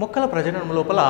మొక్కల ప్రజననం లోపల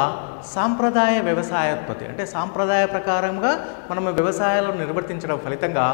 సాంప్రదాయ వ్యవసాయోత్పత్తి. అంటే సాంప్రదాయ ప్రకారంగా మనం వ్యవసాయాలను నిర్వర్తించడం ఫలితంగా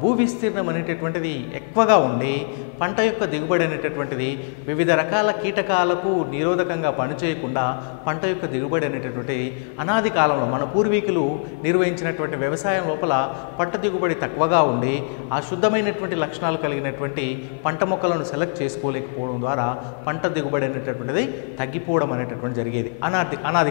భూ విస్తీర్ణం అనేటటువంటిది ఎక్కువగా ఉండి పంట యొక్క దిగుబడి అనేటటువంటిది వివిధ రకాల కీటకాలకు నిరోధకంగా పనిచేయకుండా పంట యొక్క దిగుబడి అనేటటువంటి అనాది కాలంలో మన పూర్వీకులు నిర్వహించినటువంటి వ్యవసాయం లోపల పంట దిగుబడి తక్కువగా ఉండి ఆ శుద్ధమైనటువంటి లక్షణాలు కలిగినటువంటి పంట మొక్కలను సెలెక్ట్ చేసుకోలేకపోవడం ద్వారా పంట దిగుబడి అనేటటువంటిది తగ్గిపోవడం అనేటటువంటి జరిగేది అనాది అనాది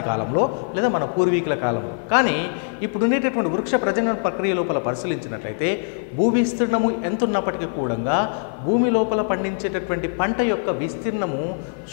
కాలంలో లేదా మన పూర్వీకుల కాలంలో. కానీ ఇప్పుడు ఉండేటటువంటి వృక్ష ప్రజనన ప్రక్రియ లోపల పరిశీలించినట్లయితే భూ విస్తీర్ణము ఎంత ఉన్నప్పటికీ కూడా భూమి లోపల పండించేటటువంటి పంట యొక్క విస్తీర్ణము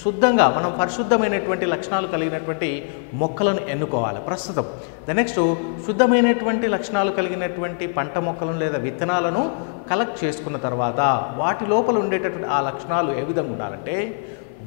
శుద్ధంగా మనం పరిశుద్ధమైనటువంటి లక్షణాలు కలిగినటువంటి మొక్కలను ఎన్నుకోవాలి. ప్రస్తుతం ద నెక్స్ట్ శుద్ధమైనటువంటి లక్షణాలు కలిగినటువంటి పంట మొక్కలను లేదా విత్తనాలను కలెక్ట్ చేసుకున్న తర్వాత వాటి లోపల ఉండేటటువంటి ఆ లక్షణాలు ఏ విధంగా ఉండాలంటే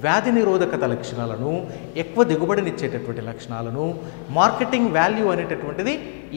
వ్యాధి నిరోధకత లక్షణాలను ఎక్కువ దిగుబడినిచ్చేటటువంటి లక్షణాలను మార్కెటింగ్ వాల్యూ అనేటటువంటిది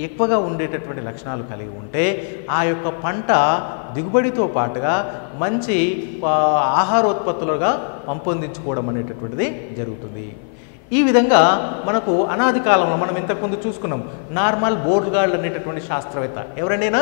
ఎక్కువగా ఉండేటటువంటి లక్షణాలు కలిగి ఉంటే ఆ యొక్క పంట దిగుబడితో పాటుగా మంచి ఆహారోత్పత్తులుగా పంపొందించుకోవడం అనేటటువంటిది జరుగుతుంది. ఈ విధంగా మనకు అనాది కాలంలో మనం ఇంతకుముందు చూసుకున్నాం నార్మల్ బోర్డ్ గార్డ్ అనేటటువంటి శాస్త్రవేత్త ఎవరైనా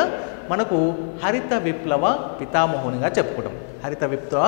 మనకు హరిత విప్లవ పితామహునిగా చెప్పుకోవడం. హరిత విప్లవ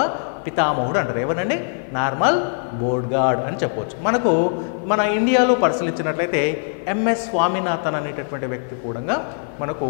పితామహుడు అంటారు. ఎవరండి? నార్మల్ బోర్డ్ గార్డ్ అని చెప్పవచ్చు మనకు మన ఇండియాలో పరిశీలించినట్లయితే ఎంఎస్ స్వామినాథన్ అనేటటువంటి వ్యక్తి కూడా మనకు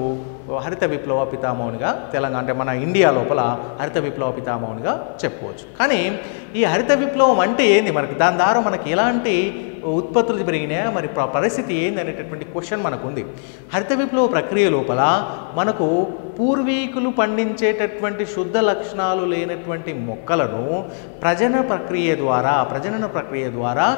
హరిత విప్లవ పితామహునిగా తెలంగాణ అంటే మన ఇండియా లోపల హరిత విప్లవ పితామహునిగా చెప్పుకోవచ్చు కానీ ఈ హరిత విప్లవం అంటే ఏంది? మనకి దాని ద్వారా మనకి ఎలాంటి ఉత్పత్తులు పెరిగినాయా మరి పరిస్థితి ఏంది అనేటటువంటి క్వశ్చన్ మనకు ఉంది హరిత విప్లవ ప్రక్రియ లోపల మనకు పూర్వీకులు పండించేటటువంటి శుద్ధ లక్షణాలు లేనటువంటి మొక్కలను ప్రజన ప్రక్రియ ద్వారా ప్రజనన ప్రక్రియ ద్వారా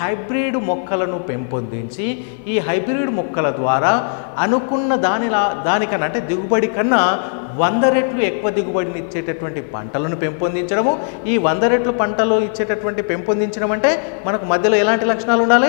హైబ్రిడ్ మొక్కలను పెంపొందించి ఈ హైబ్రిడ్ మొక్కల ద్వారా అనుకున్న దానిలా దానికన్నా అంటే దిగుబడి కన్నా వంద రెట్లు ఎక్కువ దిగుబడిని ఇచ్చేటటువంటి పంటలను పెంపొందించడము. ఈ వంద రెట్లు పంటలు ఇచ్చేటటువంటి పెంపొందించడం అంటే మనకు మధ్యలో ఎలాంటి లక్షణాలు ఉండాలి.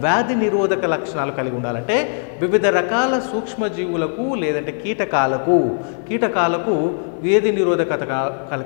వ్యాధి నిరోధక లక్షణాలు కలిగి ఉండాలంటే వివిధ రకాల సూక్ష్మజీవులకు లేదంటే కీటకాలకు. కీటకాలకు వేది నిరోధకత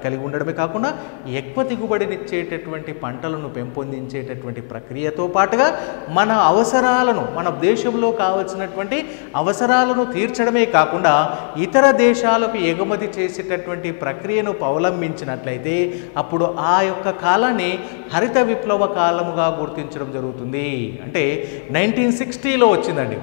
కలిగి ఉండడమే కాకుండా ఎక్కువ దిగుబడినిచ్చేటటువంటి పంటలను పెంపొందించేటటువంటి ప్రక్రియతో పాటుగా మన అవసరాలను మన దేశంలో కావలసినటువంటి అవసరాలను తీర్చడమే కాకుండా ఇతర దేశాలకు ఎగుమతి చేసేటటువంటి ప్రక్రియను అవలంబించినట్లయితే అప్పుడు ఆ యొక్క కాలాన్ని హరిత విప్లవ కాలముగా గుర్తించడం జరుగుతుంది. అంటే నైన్టీన్ సిక్స్టీలో వచ్చిందండి.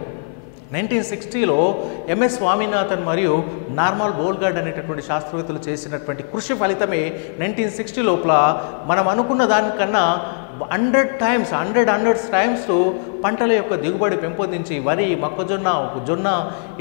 నైన్టీన్ సిక్స్టీలో ఎంఎస్ స్వామినాథన్ మరియు నార్మల్ బోల్గార్డ్ అనేటటువంటి శాస్త్రవేత్తలు చేసినటువంటి కృషి ఫలితమే నైన్టీన్ సిక్స్టీ లోపల మనం అనుకున్న దానికన్నా hundred times hundred hundred times పంటల యొక్క దిగుబడి పెంపొందించి వరి మొక్కజొన్న జొన్న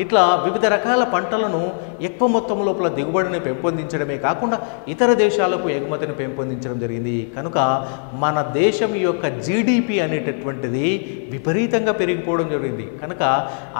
ఇట్లా వివిధ రకాల పంటలను ఎక్కువ మొత్తం లోపల దిగుబడిని పెంపొందించడమే కాకుండా ఇతర దేశాలకు ఎగుమతిని పెంపొందించడం జరిగింది. కనుక మన దేశం యొక్క జీడిపి అనేటటువంటిది విపరీతంగా పెరిగిపోవడం జరిగింది. కనుక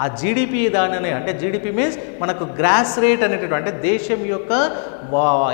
ఆ జీడిపి దానిని అంటే జీడిపి మీన్స్ మనకు గ్రాస్ రేట్ అనేటటువంటి అంటే దేశం యొక్క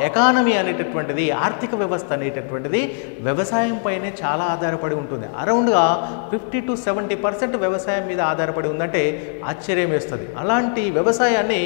ఎకానమీ అనేటటువంటిది ఆర్థిక వ్యవస్థ అనేటటువంటిది వ్యవసాయం పైనే చాలా ఆధారపడి ఉంటుంది. అరౌండ్గా ఫిఫ్టీ టు సెవెంటీ పర్సెంట్ వ్యవసాయం మీద ఆధారపడి ఉందంటే ఆశ్చర్యం వేస్తుంది. అలాంటి వ్యవసాయాన్ని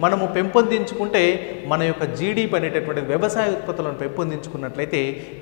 మనము పెంపొందించుకుంటే మన యొక్క జీడిపి అనేటటువంటిది వ్యవసాయ ఉత్పత్తులను పెంపొందించుకున్నట్లయితే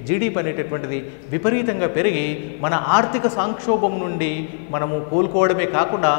జీడిపి అనేటటువంటిది విపరీతంగా పెరిగి మన ఆర్థిక సంక్షోభం నుండి మనము కోలుకోవడమే కాకుండా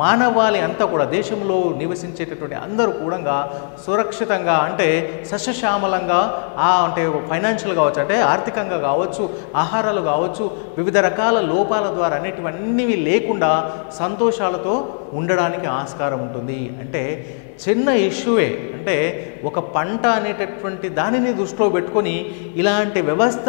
మానవాళి అంతా కూడా దేశంలో నివసించేటటువంటి అందరూ కూడా సురక్షితంగా అంటే సస్యశ్యామలంగా ఆ అంటే ఫైనాన్షియల్ కావచ్చు అంటే ఆర్థికంగా కావచ్చు ఆహారాలు కావచ్చు వివిధ రకాల లోపాల ద్వారా అనేటివన్నీ లేకుండా సంతోషాలతో ఉండడానికి ఆస్కారం ఉంటుంది. అంటే చిన్న ఇష్యూవే. అంటే ఒక పంట అనేటటువంటి దానిని దృష్టిలో పెట్టుకొని ఇలాంటి వ్యవస్థ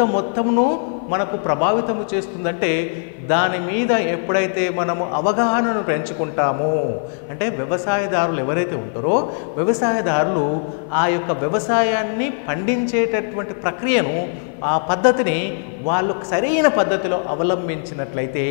మొత్తమును మనకు ప్రభావితము చేస్తుందంటే దాని మీద ఎప్పుడైతే మనము అవగాహనను పెంచుకుంటామో అంటే వ్యవసాయదారులు ఎవరైతే ఉంటారో వ్యవసాయదారులు ఆ యొక్క వ్యవసాయాన్ని పండించేటటువంటి ప్రక్రియను ఆ పద్ధతిని వాళ్ళు సరైన పద్ధతిలో అవలంబించినట్లయితే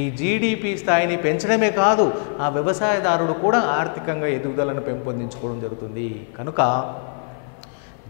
ఈ జీడిపి స్థాయిని పెంచడమే కాదు ఆ వ్యవసాయదారుడు కూడా ఆర్థికంగా ఎదుగుదలను పెంపొందించుకోవడం జరుగుతుంది. కనుక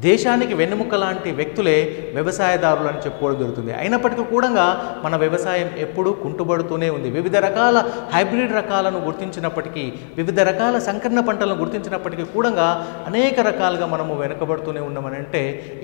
దేశానికి వెన్నెముక లాంటి వ్యక్తులే వ్యవసాయదారులు అని చెప్పుకోవడం జరుగుతుంది. అయినప్పటికీ కూడా మన వ్యవసాయం ఎప్పుడూ కుంటుబడుతూనే ఉంది. వివిధ రకాల హైబ్రిడ్ రకాలను గుర్తించినప్పటికీ వివిధ రకాల సంకరణ పంటలను గుర్తించినప్పటికీ కూడా అనేక రకాలుగా మనము వెనుకబడుతూనే ఉన్నామని అంటే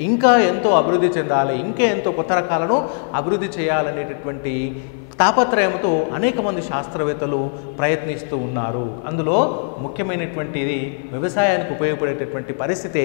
ఇంకా ఎంతో అభివృద్ధి చెందాలి ఇంకా ఎంతో కొత్త రకాలను అభివృద్ధి చేయాలనేటటువంటి తాపత్రయంతో అనేక మంది శాస్త్రవేత్తలు ప్రయత్నిస్తూ ఉన్నారు. అందులో ముఖ్యమైనటువంటిది వ్యవసాయానికి ఉపయోగపడేటటువంటి పరిస్థితి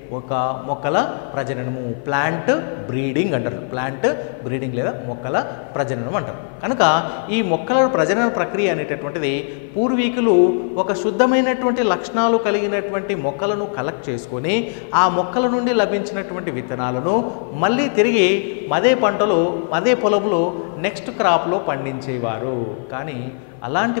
ఒక మొక్కల ప్రజననము ప్లాంట్ బ్రీడింగ్ అంటారు. ప్లాంట్ బ్రీడింగ్ లేదా మొక్కల ప్రజననం అంటారు. కనుక ఈ మొక్కల ప్రజనన ప్రక్రియ అనేటటువంటిది పూర్వీకులు ఒక శుద్ధమైనటువంటి లక్షణాలు కలిగినటువంటి మొక్కలను కలెక్ట్ చేసుకొని ఆ మొక్కల నుండి లభించినటువంటి విత్తనాలను మళ్ళీ తిరిగి అదే పంటలు అదే పొలంలో నెక్స్ట్ క్రాప్లో పండించేవారు. కానీ అలాంటి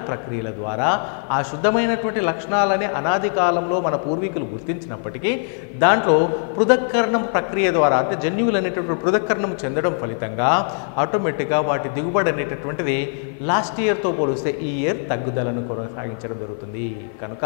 ప్రక్రియల ద్వారా ఆ శుద్ధమైనటువంటి లక్షణాలని అనాది కాలంలో మన పూర్వీకులు గుర్తించినప్పటికీ దాంట్లో పృథక్కరణం ప్రక్రియ ద్వారా అంటే జన్యువులు అనేటటువంటి పృథక్కరణం చెందడం ఫలితంగా ఆటోమేటిక్గా వాటి దిగుబడి అనేటటువంటిది లాస్ట్ ఇయర్తో పోలిస్తే ఈ ఇయర్ తగ్గుదలను కొనసాగించడం జరుగుతుంది. కనుక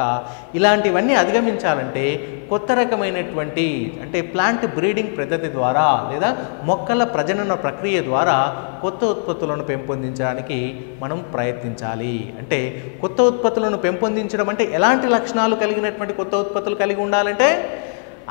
ఇలాంటివన్నీ అధిగమించాలంటే కొత్త రకమైనటువంటి అంటే ప్లాంట్ బ్రీడింగ్ పద్ధతి ద్వారా లేదా మొక్కల ప్రజనన ప్రక్రియ ద్వారా కొత్త ఉత్పత్తులను పెంపొందించడానికి మనం ప్రయత్నించాలి. అంటే కొత్త ఉత్పత్తులను పెంపొందించడం అంటే ఎలాంటి లక్షణాలు కలిగినటువంటి కొత్త ఉత్పత్తులు కలిగి ఉండాలంటే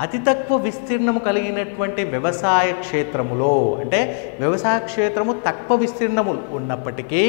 అతి తక్కువ విస్తీర్ణము కలిగినటువంటి వ్యవసాయ క్షేత్రములో అంటే వ్యవసాయ క్షేత్రము తక్కువ విస్తీర్ణము ఉన్నప్పటికీ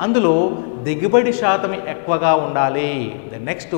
అందులో దిగుబడి శాతం ఎక్కువగా ఉండాలి. నెక్స్ట్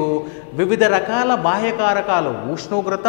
వివిధ రకాల బాహ్యకారకాలు ఉష్ణోగ్రత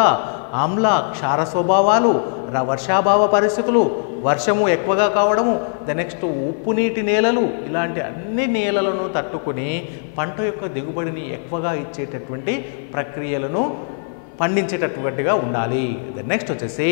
ఆమ్ల క్షార స్వభావాలు ర- వర్షాభావ పరిస్థితులు వర్షము ఎక్కువగా కావడము ద నెక్స్ట్ ఉప్పు నీటి నేలలు ఇలాంటి అన్ని నేలలను తట్టుకుని పంట యొక్క దిగుబడిని ఎక్కువగా ఇచ్చేటటువంటి ప్రక్రియలను పండించేటటువంటిగా ఉండాలి. ద నెక్స్ట్ వచ్చేసి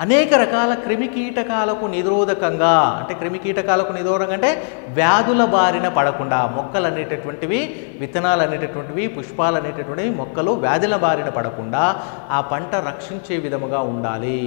అనేక రకాల క్రిమికీటకాలకు నిరోధకంగా అంటే క్రిమికీటకాలకు నిరోధకంగా అంటే వ్యాధుల బారిన పడకుండా మొక్కలు అనేటటువంటివి విత్తనాలు అనేటటువంటివి పుష్పాలు అనేటటువంటివి మొక్కలు వ్యాధుల బారిన పడకుండా ఆ పంట రక్షించే విధముగా ఉండాలి.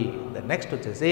నెక్స్ట్ వచ్చేసి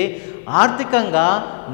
ఆర్థికంగా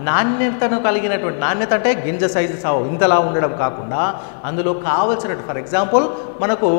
నాణ్యతను కలిగినటువంటి నాణ్యత అంటే గింజ సైజు సావు ఇంతలా ఉండడం కాకుండా అందులో కావలసినట్టు ఫర్ ఎగ్జాంపుల్ మనకు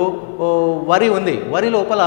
వరి ఉంది వరి లోపల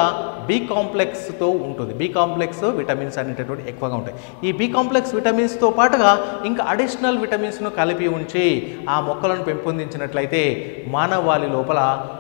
బి కాంప్లెక్స్తో ఉంటుంది. బి కాంప్లెక్స్ విటమిన్స్ అనేటటువంటి ఎక్కువగా ఉంటాయి. ఈ బి కాంప్లెక్స్ విటమిన్స్తో పాటుగా ఇంకా అడిషనల్ విటమిన్స్ను కలిపి ఉంచి ఆ మొక్కలను పెంపొందించినట్లయితే మానవాళి లోపల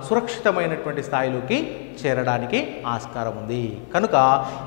సురక్షితమైనటువంటి స్థాయిలోకి చేరడానికి ఆస్కారం ఉంది. కనుక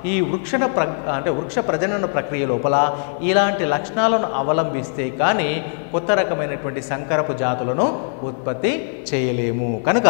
ఈ వృక్షణ ప్ర అంటే వృక్ష ప్రజనన ప్రక్రియ లోపల ఇలాంటి లక్షణాలను అవలంబిస్తే కానీ కొత్త రకమైనటువంటి సంకరపు జాతులను ఉత్పత్తి చేయలేము. కనుక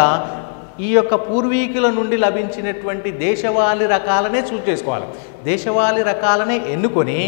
ఈ యొక్క పూర్వీకుల నుండి లభించినటువంటి దేశవాళీ రకాలనే చూజ్ చేసుకోవాలి. దేశవాళీ రకాలనే ఎన్నుకొని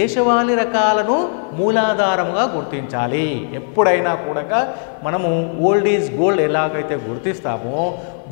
దేశవాళీ రకాలను మూలాధారముగా గుర్తించాలి. ఎప్పుడైనా కూడా మనము ఓల్డ్ ఈజ్ గోల్డ్ ఎలాగైతే గుర్తిస్తామో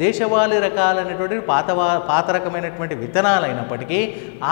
దేశవాళీ రకాలైనటువంటి పాత పాతవా పాత రకమైనటువంటి విత్తనాలు అయినప్పటికీ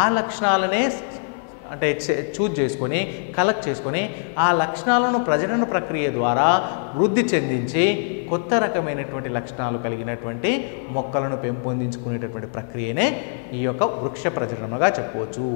ఆ లక్షణాలనే అంటే చూజ్ చేసుకొని కలెక్ట్ చేసుకొని ఆ లక్షణాలను ప్రజనన ప్రక్రియ ద్వారా వృద్ధి చెందించి కొత్త రకమైనటువంటి లక్షణాలు కలిగినటువంటి మొక్కలను పెంపొందించుకునేటటువంటి ప్రక్రియనే ఈ యొక్క వృక్ష ప్రజననగా చెప్పవచ్చు.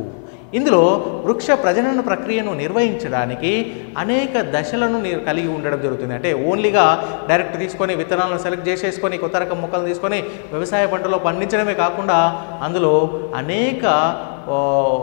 ఇందులో వృక్ష ప్రజనన ప్రక్రియను నిర్వహించడానికి అనేక దశలను కలిగి ఉండడం జరుగుతుంది. అంటే ఓన్లీగా డైరెక్ట్ తీసుకొని విత్తనాలను సెలెక్ట్ చేసేసుకొని కొత్త రకం మొక్కలను తీసుకొని వ్యవసాయ పంటలో పండించడమే కాకుండా అందులో అనేక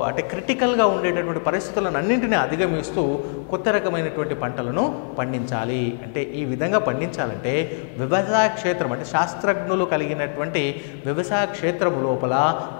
అంటే క్రిటికల్గా ఉండేటటువంటి పరిస్థితులను అన్నింటినీ అధిగమిస్తూ కొత్త రకమైనటువంటి పంటలను పండించాలి. అంటే ఈ విధంగా పండించాలంటే వ్యవసాయ క్షేత్రం అంటే శాస్త్రజ్ఞులు కలిగినటువంటి వ్యవసాయ క్షేత్రము లోపల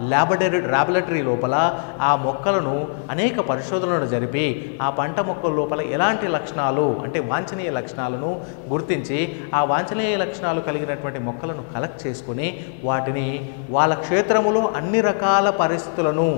ల్యాబొరేటరీ ల్యాబొరేటరీ లోపల ఆ మొక్కలను అనేక పరిశోధనలు జరిపి ఆ పంట మొక్కల లోపల ఎలాంటి లక్షణాలు అంటే వాంఛనీయ లక్షణాలను గుర్తించి ఆ వాంఛనీయ లక్షణాలు కలిగినటువంటి మొక్కలను కలెక్ట్ చేసుకొని వాటిని వాళ్ళ క్షేత్రములో అన్ని రకాల పరిస్థితులను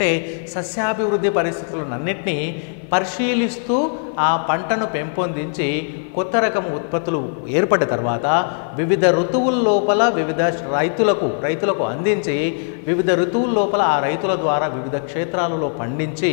అంటే సస్యాభివృద్ధి పరిస్థితులన్నన్నిటిని పరిశీలిస్తూ ఆ పంటను పెంపొందించి కొత్త రకం ఉత్పత్తులు ఏర్పడిన తర్వాత వివిధ ఋతువుల లోపల వివిధ రైతులకు రైతులకు అందించి వివిధ ఋతువుల లోపల ఆ రైతుల ద్వారా వివిధ క్షేత్రాలలో పండించి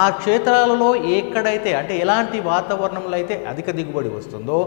ఆ క్షేత్రాలలో ఎక్కడైతే అంటే ఎలాంటి వాతావరణంలో అయితే అధిక దిగుబడి వస్తుందో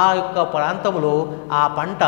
ఆ యొక్క ప్రాంతంలో ఆ పంట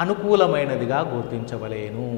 అనుకూలమైనదిగా గుర్తించవలేను.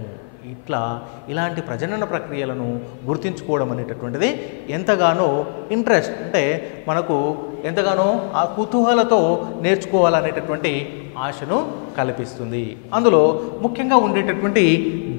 ఇట్లా ఇలాంటి ప్రజనన ప్రక్రియలను గుర్తించుకోవడం అనేటటువంటిది ఎంతగానో ఇంట్రెస్ట్. అంటే మనకు ఎంతగానో ఆ కుతూహలతో నేర్చుకోవాలనేటటువంటి ఆశను కల్పిస్తుంది. అందులో ముఖ్యంగా ఉండేటటువంటి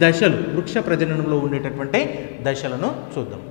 దశలు వృక్ష ప్రజననంలో ఉండేటటువంటి దశలను చూద్దాం.